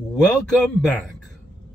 Welcome back,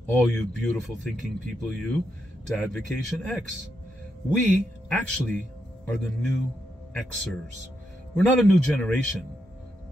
all you beautiful thinking people, you, to Advocation X. We actually are the new Xers. We're not a new generation.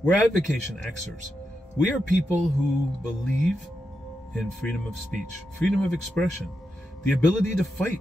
We're Advocation Xers. We are people who believe in freedom of speech, freedom of expression, the ability to fight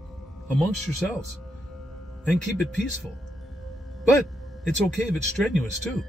amongst yourselves and keep it peaceful. But it's okay if it's strenuous too.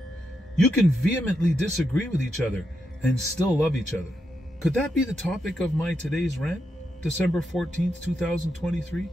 You can vehemently disagree with each other and still love each other. Could that be the topic of my today's rant, December 14th, 2023?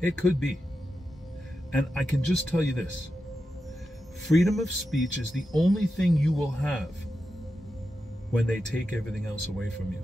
It could be. And I can just tell you this freedom of speech is the only thing you will have when they take everything else away from you.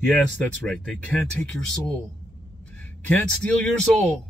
Yes, that's right. They can't take your soul, can't steal your soul.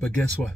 But guess what?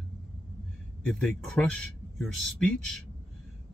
If they crush your speech,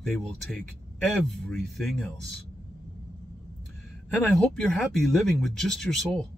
they will take everything else. And I hope you're happy living with just your soul.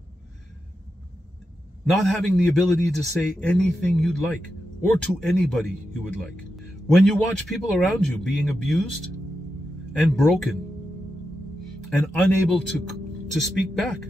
Not having the ability to say anything you'd like or to anybody you would like. When you watch people around you being abused and broken and unable to, to speak back,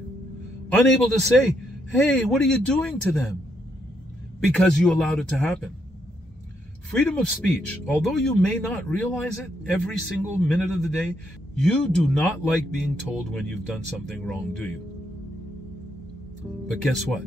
unable to say, hey, what are you doing to them? Because you allowed it to happen. Freedom of speech, although you may not realize it every single minute of the day, you do not like being told when you've done something wrong, do you? But guess what?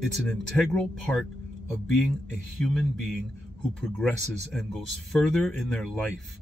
It's an integral part of being a human being who progresses and goes further in their life.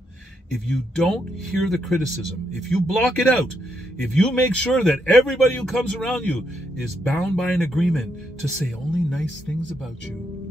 If you don't hear the criticism, if you block it out, if you make sure that everybody who comes around you is bound by an agreement to say only nice things about you,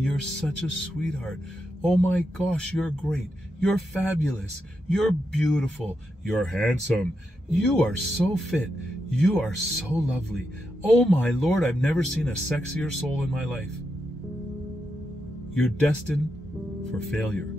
you're such a sweetheart. Oh my gosh, you're great. You're fabulous. You're beautiful. You're handsome. You are so fit. You are so lovely. Oh my Lord, I've never seen a sexier soul in my life. You're destined for failure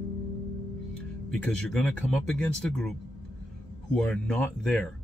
because you're going to come up against a group who are not there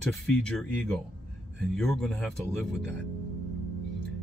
to feed your ego, and you're going to have to live with that.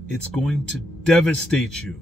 It's going to devastate you.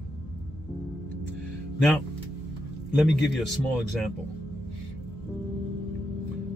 Now, let me give you a small example.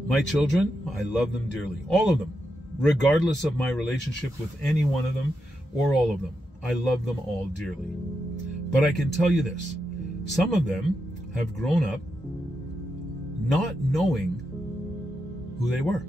My children, I love them dearly. All of them, regardless of my relationship with any one of them or all of them. I love them all dearly. But I can tell you this some of them have grown up not knowing who they were.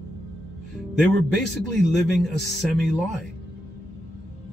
They were basically living a semi lie.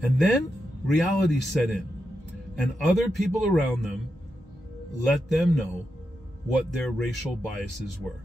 And then reality set in, and other people around them let them know what their racial biases were.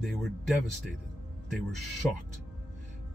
They were devastated. They were shocked.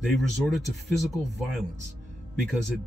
They resorted to physical violence because it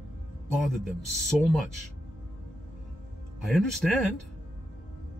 bothered them so much. I understand,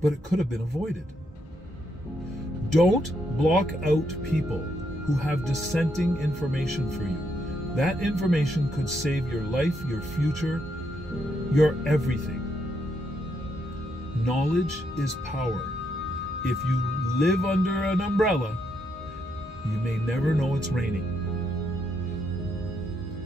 but it could have been avoided. Don't block out people who have dissenting information for you. That information could save your life, your future, your everything. Knowledge is power. If you live under an umbrella, you may never know it's raining.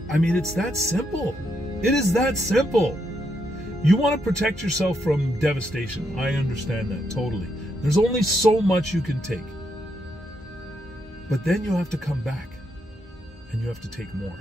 I mean, it's that simple. It is that simple. You want to protect yourself from devastation. I understand that totally. There's only so much you can take. But then you have to come back and you have to take more.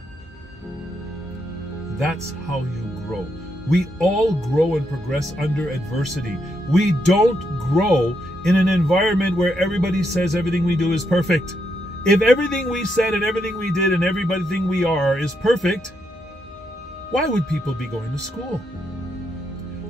That's how you grow. We all grow and progress under adversity. We don't grow in an environment where everybody says everything we do is perfect. If everything we said and everything we did and everything we are is perfect, why would people be going to school?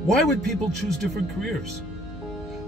Why would people choose different careers?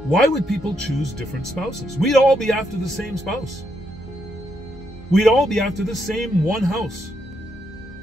Why would people choose different spouses? We'd all be after the same spouse. We'd all be after the same one house.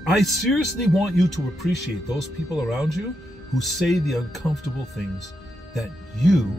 I seriously want you to appreciate those people around you who say the uncomfortable things that you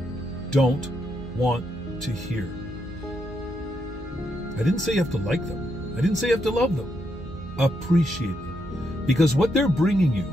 don't want to hear. I didn't say you have to like them. I didn't say you have to love them. Appreciate them. Because what they're bringing you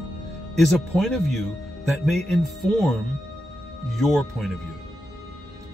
is a point of view that may inform your point of view.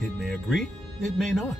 It may agree, it may not.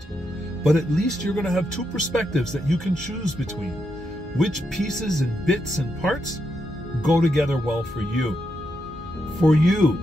But at least you're going to have two perspectives that you can choose between which pieces and bits and parts go together well for you. For you.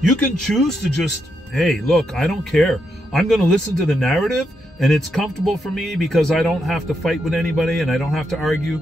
You can choose to just hey, look, I don't care. I'm going to listen to the narrative and it's comfortable for me because I don't have to fight with anybody and I don't have to argue.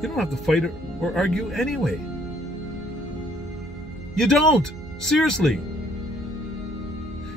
You don't have to fight or argue anyway. You don't. Seriously.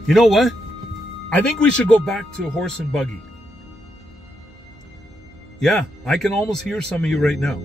You know what? I think we should go back to horse and buggy. Yeah, I can almost hear some of you right now.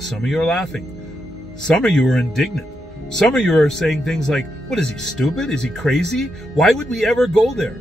Some of you are laughing. Some of you are indignant. Some of you are saying things like, What is he, stupid? Is he crazy? Why would we ever go there?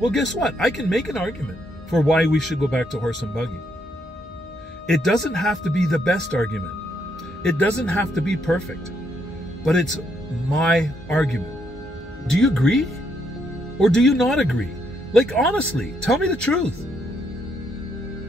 Well, guess what? I can make an argument for why we should go back to horse and buggy. It doesn't have to be the best argument, it doesn't have to be perfect, but it's my argument. Do you agree? Or do you not agree? Like, honestly, tell me the truth.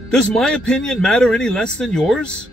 Does my opinion matter any less than yours?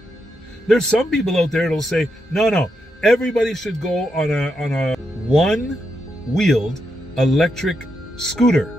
There's some people out there that'll say, no, no, everybody should go on a on a one-wheeled electric scooter.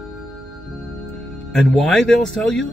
And why they'll tell you?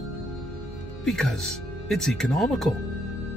Because it's economical.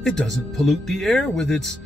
It doesn't pollute the air with its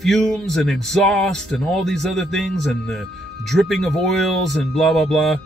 fumes and exhaust and all these other things and the dripping of oils and blah blah blah.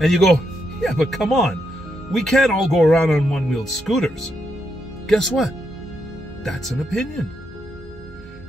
And you go, yeah, but come on. We can't all go around on one wheeled scooters. Guess what? That's an opinion.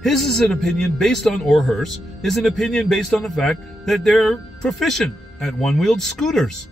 His is an opinion based on, or hers, is an opinion based on the fact that they're proficient at one wheeled scooters.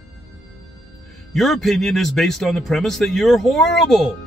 Your opinion is based on the premise that you're horrible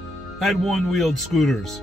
at one wheeled scooters.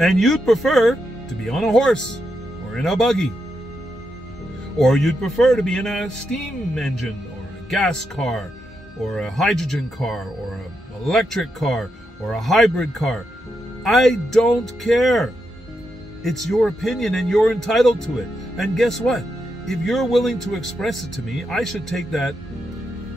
And you'd prefer to be on a horse or in a buggy. Or you'd prefer to be in a steam engine or a gas car or a hydrogen car or an electric car or a hybrid car. I don't care. It's your opinion and you're entitled to it. And guess what? If you're willing to express it to me, I should take that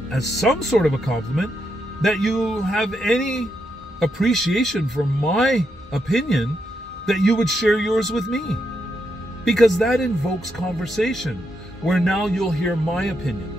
as some sort of a compliment that you have any appreciation for my opinion that you would share yours with me. Because that invokes conversation, where now you'll hear my opinion.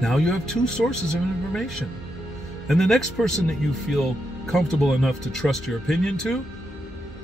Now you have two sources of information. And the next person that you feel comfortable enough to trust your opinion to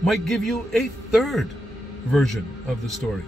might give you a third version of the story.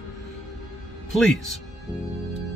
Please,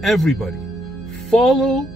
everybody, follow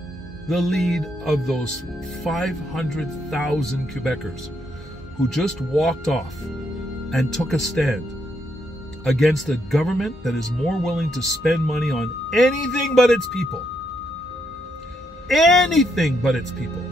the lead of those 500,000 Quebecers who just walked off and took a stand against a government that is more willing to spend money on anything but its people anything but its people.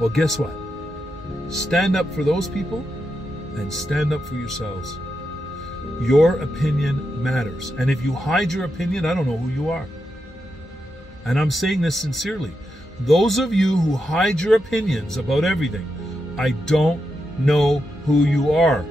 Well, guess what? Stand up for those people and stand up for yourselves. Your opinion matters. And if you hide your opinion, I don't know who you are. And I'm saying this sincerely. Those of you who hide your opinions about everything, I don't know who you are.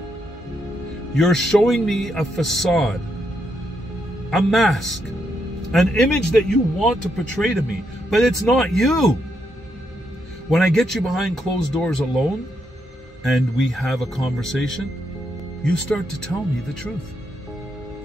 You're showing me a facade, a mask an image that you want to portray to me, but it's not you. When I get you behind closed doors alone and we have a conversation, you start to tell me the truth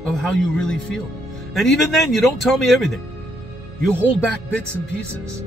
of how you really feel. And even then, you don't tell me everything. You hold back bits and pieces.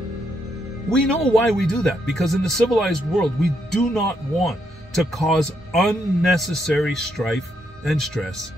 We know why we do that because in the civilized world, we do not want to cause unnecessary strife and stress.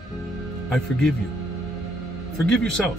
I forgive you. Forgive yourself.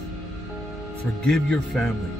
Forgive your family.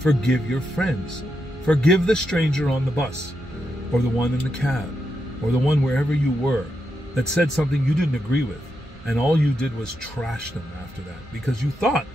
Forgive your friends. Forgive the stranger on the bus, or the one in the cab, or the one wherever you were that said something you didn't agree with, and all you did was trash them after that because you thought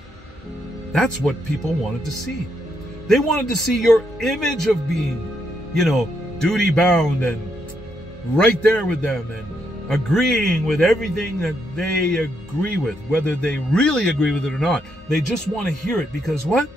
that's what people wanted to see. They wanted to see your image of being, you know, duty bound and right there with them and agreeing with everything that they agree with, whether they really agree with it or not. They just want to hear it because what?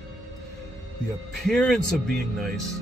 The appearance of being nice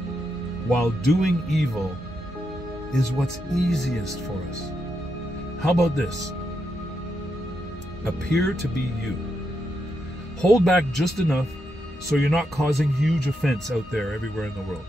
while doing evil is what's easiest for us. How about this? Appear to be you. Hold back just enough so you're not causing huge offense out there everywhere in the world.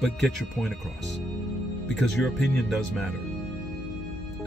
But get your point across because your opinion does matter.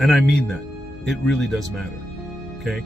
And I mean that. It really does matter. Okay?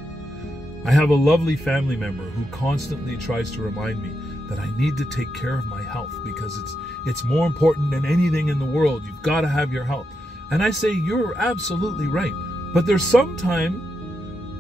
I have a lovely family member who constantly tries to remind me that I need to take care of my health because it's it's more important than anything in the world. You've got to have your health. And I say you're absolutely right. But there's some time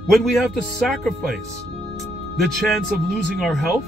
when we have to sacrifice the chance of losing our health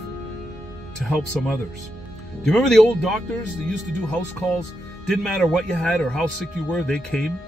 to help some others. Do you remember the old doctors that used to do house calls? Didn't matter what you had or how sick you were, they came.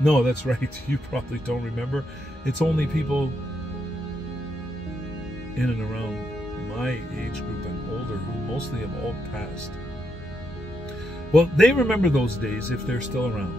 No, that's right. You probably don't remember. It's only people in and around my age group and older who mostly have all passed. Well, they remember those days if they're still around.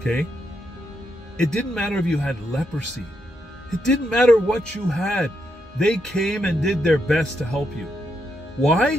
Okay? It didn't matter if you had leprosy. It didn't matter what you had. They came and did their best to help you. Why?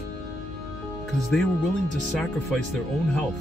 Because they were willing to sacrifice their own health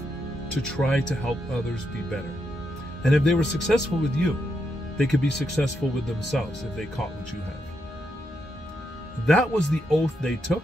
to try to help others be better. And if they were successful with you, they could be successful with themselves if they caught what you have. That was the oath they took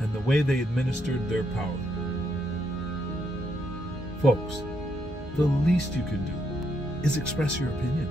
and the way they administered their power. Folks, the least you can do is express your opinion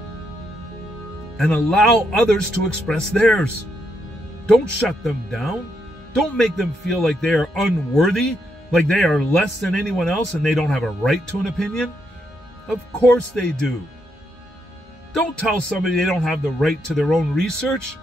and allow others to express theirs. Don't shut them down. Don't make them feel like they are unworthy, like they are less than anyone else and they don't have a right to an opinion. Of course they do. Don't tell somebody they don't have the right to their own research.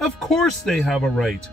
Of course they have a right.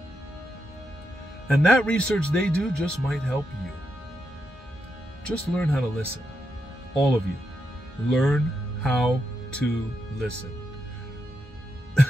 And that research they do just might help you. Just learn how to listen. All of you. Learn how to listen.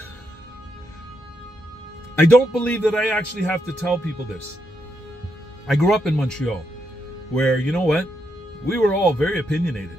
I don't believe that I actually have to tell people this. I grew up in Montreal, where, you know what? We were all very opinionated.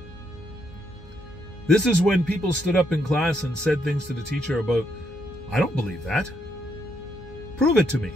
This is when people stood up in class and said things to the teacher about, I don't believe that. Prove it to me.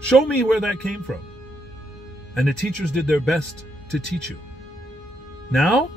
Show me where that came from. And the teachers did their best to teach you. Now,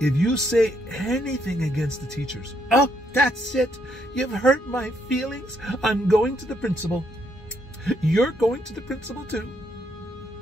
if you say anything against the teachers, oh, that's it. You've hurt my feelings. I'm going to the principal. You're going to the principal too.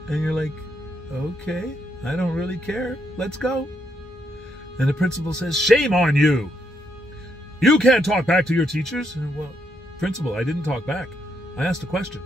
And you're like, okay, I don't really care. Let's go. And the principal says, shame on you. You can't talk back to your teachers. And, Well, principal, I didn't talk back. I asked a question.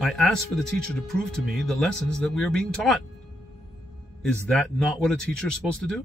I asked for the teacher to prove to me the lessons that we are being taught. Is that not what a teacher is supposed to do?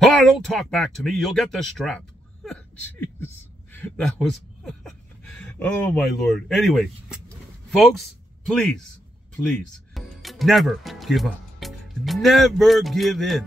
Oh, don't talk back to me. You'll get the strap. Jeez. That was. oh, my Lord. Anyway, folks, please, please, never give up. Never give in.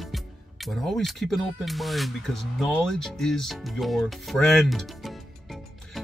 But always keep an open mind because knowledge is your friend.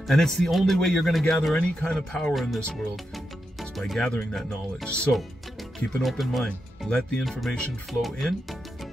And it's the only way you're going to gather any kind of power in this world is by gathering that knowledge. So, Keep an open mind. Let the information flow in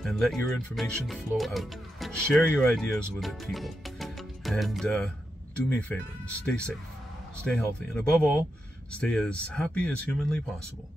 and let your information flow out. Share your ideas with it, people. And uh, do me a favor stay safe, stay healthy, and above all, stay as happy as humanly possible.